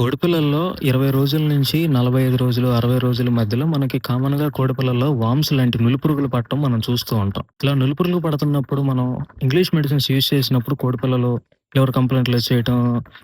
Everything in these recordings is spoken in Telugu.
కోడిపిల్లల్లో 20 రోజుల నుంచి 45 రోజులు, 60 రోజుల మధ్యలో మనకి కామన్‌గా కోడిపిల్లల్లో వామ్స్ లాంటి నులిపురుగులు పట్టడం మనం చూస్తూ ఉంటాం. ఇలా నులిపురుగులు పడుతున్నప్పుడు మనం ఇంగ్లీష్ మెడిసిన్స్ యూజ్ చేసినప్పుడు కోడిపిల్లలు లివర్ కంప్లెయింట్‌లొచ్చేయటం,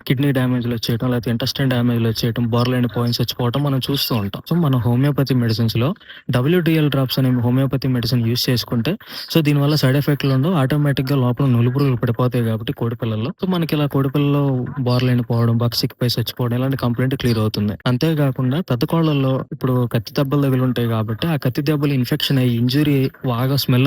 కిడ్నీ డ్యామేజ్లు వచ్చేయటం లేకపోతే ఇంటెస్టైన్ డ్యామేజ్‌లొచ్చేయటం, బోర్లైన్ పాయింట్స్ వచ్చిపోవటం మనం చూస్తూ ఉంటాం. సో, మన హోమియోపతి మెడిసిన్స్‌లో డబ్ల్యూడిఎల్ డ్రాప్స్ అనే హోమియోపతి మెడిసిన్ యూస్ చేసుకుంటే సో, దీనివల్ల సైడ్ ఎఫెక్ట్‌లుండవు. ఆటోమేటిక్‌గా లోపల నులిపురుగులు పడిపోతాయి కాబట్టి కోడిపిల్లల్లో. సో, మనకి ఇలా కోడిపిల్లలో బోర్లైన్ పోవడం, బక్కసిక్కిపోయి చచ్చిపోవడం ఇలాంటి కంప్లైంట్ క్లియర్ అవుతుంది. అంతేకాకుండా పెద్ద కోళ్ళల్లో ఇప్పుడు కత్తి దెబ్బలు తగిలుంటాయి కాబట్టి ఆ కత్తి దెబ్బలు ఇన్ఫెక్షన్ అయ్యి ఇంజురీ బాగా స్మెల్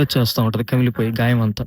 వచ్చేస్తా ఉంటుంది కమిలిపోయి గాయం అంతా.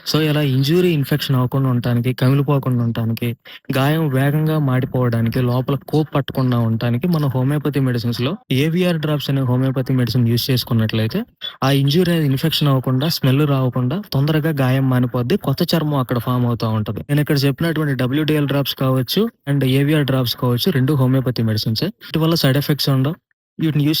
సో, ఇలా ఇంజురీ ఇన్ఫెక్షన్ అవ్వకుండా ఉండటానికి, కుళ్ళిపోకుండా ఉండటానికి, గాయం వేగంగా మాడిపోవడానికి, లోపల కోప్ పట్టకుండా ఉండటానికి మన హోమియోపతి మెడిసిన్స్లో ఏవిఆర్ డ్రాప్స్ అనే హోమియోపతి మెడిసిన్ యూజ్ చేసుకున్నట్లయితే ఆ ఇంజురీ అనేది ఇన్ఫెక్షన్ అవ్వకుండా, స్మెల్ రావకుండా తొందరగా గాయం మానిపోద్ది. కొత్త చర్మం అక్కడ ఫామ్ అవుతా ఉంటది. ఇక్కడ చెప్పినటువంటి డబ్ల్యూడిఎల్ డ్రాప్స్ కావచ్చు అండ్ ఏవిఆర్ డ్రాప్స్ కావచ్చు రెండు హోమియోపతి మెడిసిన్స్ వీటి వల్ల సైడ్ ఎఫెక్ట్స్ ఉండవు. వీటిని యూజ్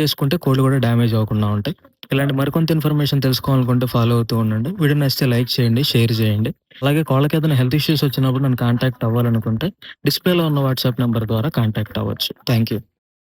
చేసుకుంటే కోళ్ళు కూడా డ్యామేజ్ అవ్వకుండా ఉంటాయి. ఇలాంటి మరికొంత ఇన్ఫర్మేషన్ తెలుసుకోవాలనుకుంటే ఫాలో అవుతూ ఉండండి. వీడియో నచ్చితే లైక్ చేయండి, షేర్ చేయండి. అలాగే కోళ్ళకి ఏదైనా హెల్త్ ఇష్యూస్ వచ్చినప్పుడు నన్ను కాంటాక్ట్ అవ్వాలనుకుంటే డిస్‌ప్లేలో ఉన్న వాట్సాప్ నెంబర్ ద్వారా కాంటాక్ట్ అవ్వచ్చు. Thank you.